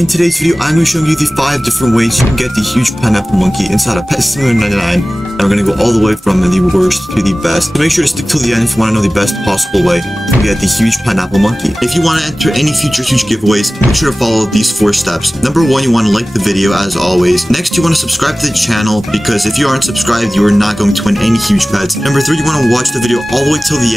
In today's video, I'm going to be showing you the 5 different ways you can get the huge pineapple monkey inside of Pet Simulator 99 and we're to go all the way from the worst to the best. So make sure to stick till the end if you want to know the best possible way to get the huge pineapple monkey. If you want to enter any future huge giveaways, make sure to follow these four steps. Number one, you want to like the video as always. Next, you want to subscribe to the channel because if you aren't subscribed, you are not going to win any huge pets. Number three, you want to watch the video all the way till the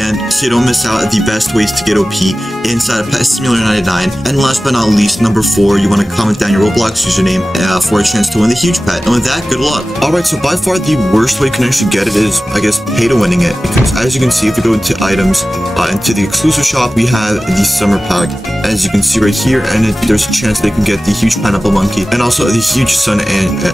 end so you don't miss out the best ways to get OP inside of Pet Simulator 99. And last but not least, number four, you want to comment down your Roblox username uh, for a chance to win the huge pet. And with that, good luck. Alright, so by far the worst way you can actually get it is, I guess, pay to winning it. Because as you can see, if you go into items, uh, into the exclusive shop, we have the summer pack. As you can see right here, and it, there's a chance they can get the huge pineapple monkey, and also the huge sun and uh,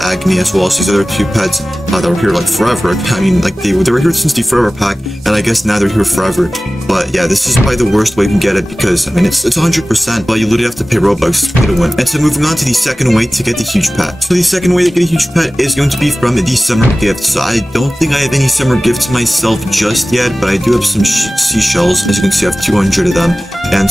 agony as well. So these other two pets uh, that were here like forever. I mean, like they, they were here since the forever pack, and I guess now they're here forever. But yeah, this is probably the worst way you can get it because, I mean, it's it's 100%, but you literally have to pay Robux to win. And so moving on to the second way to get the huge pet. So the second way to get a huge pet is going to be from the summer gift. So I don't think I have any summer gifts myself just yet, but I do have some seashells. As you can see, I have 200 of them. And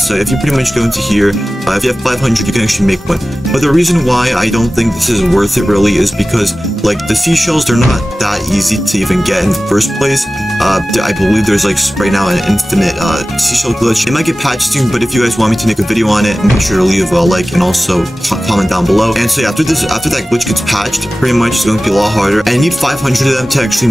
so if you pretty much go into here, uh, if you have 500, you can actually make one. But the reason why I don't think this is worth it really is because like the seashells, they're not that easy to even get in the first place. Uh, I believe there's like right now an infinite uh, seashell glitch. It might get patched soon, but if you guys want me to make a video on it, make sure to leave a like and also comment down below. And so yeah, after this, after that glitch gets patched, pretty much it's going to be a lot harder. And you need 500 of them to actually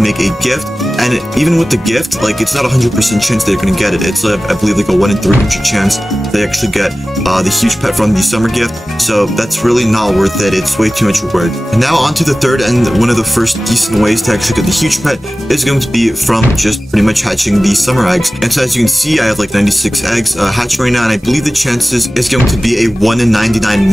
make a gift. And even with the gift, like it's not a 100% chance they're going to get it. It's uh, I believe like a 1 in 300 chance against they actually get uh, the huge pet from the summer gift. So that's really not worth it. It's way too much reward. And now on to the third and one of the first decent ways to actually get the huge pet is going to be from just pretty much hatching the summer eggs. And so as you can see, I have like 96 eggs uh, hatching right now, and I believe the chances is going to be a 1 in 99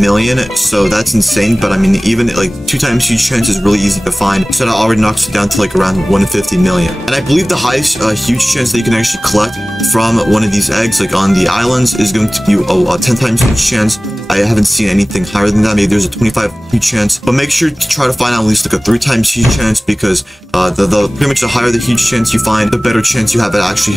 million. So that's insane. But I mean, even like two times huge chance is really easy to find. So that already knocks it down to like around 1 in 50 million. And I believe the highest uh, huge chance that you can actually collect from one of these eggs, like on the islands, is going to be a, a 10 times chance I haven't seen anything higher than that. Maybe there's a 25 huge chance, but make sure to try to find at least like a three times huge chance because uh, the, the pretty much the higher the huge chance you find, the better chance you have at actually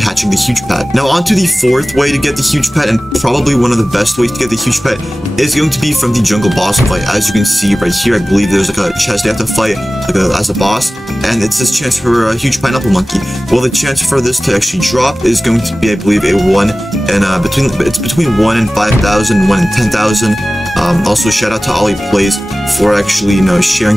hatching the huge pet. Now on to the fourth way to get the huge pet, and probably one of the best ways to get the huge pet is going to be from the jungle boss fight. As you can see right here, I believe there's like a chest you have to fight like a, as a boss, and it's this chance for a huge pineapple monkey. Well, the chance for this to actually drop is going to be, I believe, a one and uh, between it's between one and 5,000, one and 10,000 um, also, shout out to Ollie Plays for actually, you know, sharing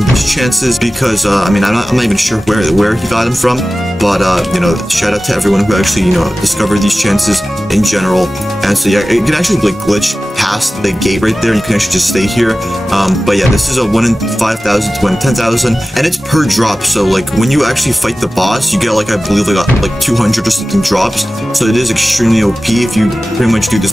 these chances because, uh, I mean, I'm not, I'm not even sure where, where he got them from, but, uh, you know, shout out to everyone who actually, you know, discovered these chances in general. And so, yeah, you can actually, like, glitch past the gate right there. You can actually just stay here. Um, but yeah, this is a 1 in 5,000 to 1 in 10,000, and it's per drop. So, like, when you actually fight the boss, you get, like, I believe, like, like 200 or something drops. So it is extremely OP if you pretty much do this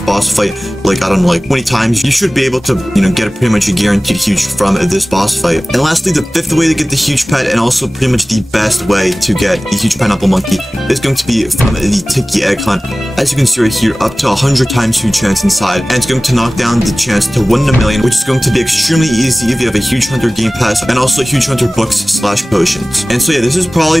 boss fight, like, I don't know, like 20 times. You should be able to, you know, get a pretty much a guaranteed huge from this boss fight. And lastly, the fifth way to get the huge pet, and also pretty much the best way to get the huge pineapple monkey, is going to be from the Tiki Egg Hunt. As you can see right here, up to 100 times huge chance inside, and it's going to knock down the chance to win a million, which is going to be extremely easy if you have a huge hunter game pass, and also huge hunter books slash potions. And so yeah, this is probably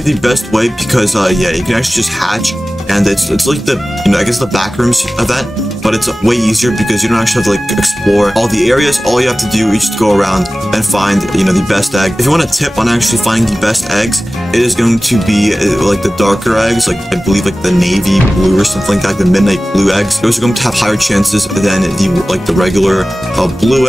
the best way because uh, yeah, you can actually just hatch and it's it's like the you know I guess the backrooms event but it's way easier because you don't actually have to like explore all the areas. All you have to do is just go around and find you know the best egg. If you want a tip on actually finding the best eggs it is going to be uh, like the darker eggs like I believe like the navy blue or something like that the midnight blue eggs. Those are going to have higher chances than the like the regular uh, blue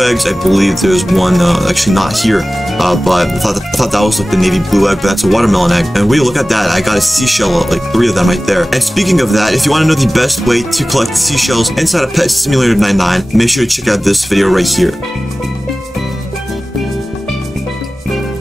eggs. I believe there's one uh, actually not here uh, but I thought, thought that was like the navy blue egg, but that's a watermelon egg. And when you look at that, I got a seashell, like three of them right there. And speaking of that, if you want to know the best way to collect seashells inside of Pet Simulator 99, make sure to check out this video right here.